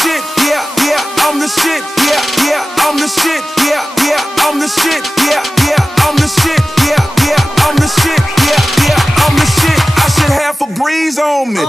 shit, yeah, yeah, I'm the shit, yeah, yeah, I'm the shit, yeah, yeah, I'm the shit, yeah, yeah, I'm the shit, yeah, yeah, I'm the shit, yeah, yeah, I'm the shit. I should have Febreze on me.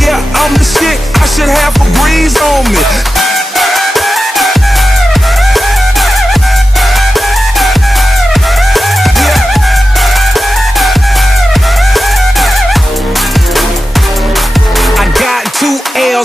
Yeah, I'm the shit, I should have a breeze on me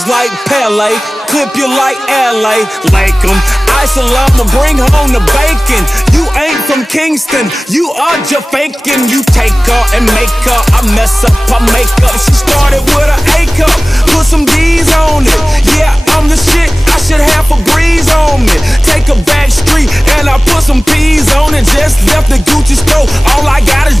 like Pele, clip you like LA, like 'em. Ice to bring home the bacon. You ain't from Kingston, you are just faking. You take her and make her, I mess up her makeup. She started with an A cup, put some D's on it. Yeah, I'm the shit, I should have a breeze on me. Take a back street and I put some P's on it. Just left the Gucci store, all I got is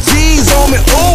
G's on me. Ooh,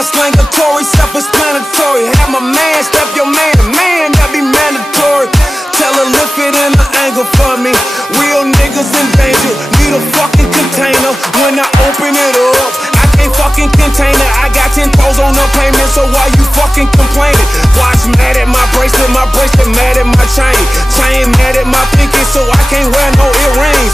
my slangatory, self-explanatory. Have my man step your man, man that be mandatory. Tell her lift it in the angle for me. Real niggas in danger, need a fucking container when I open it up. I can't fucking contain it. I got ten toes on the payment, so why you fucking complaining? Watch mad at my bracelet, my bracelet mad at my chain, chain mad at my pinky, so I can't wear no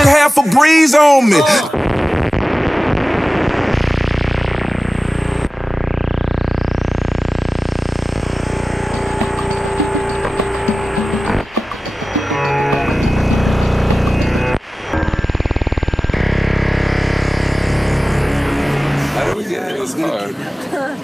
should have Febreze on me. How get in this car?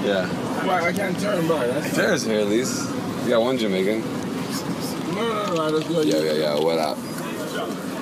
Yeah. Why I can't turn back? That's There's here at least. You got one Jamaican. no, no, no. That's good. Yo, yo, yo, what up?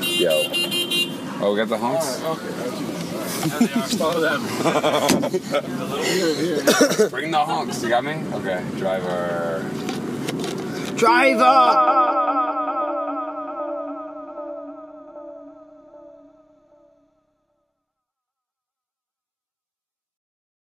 Yo. Oh, we got the honks? Okay, that's you. Follow them. here, here. Bring the honks. You got me? Okay. Driver. Driver.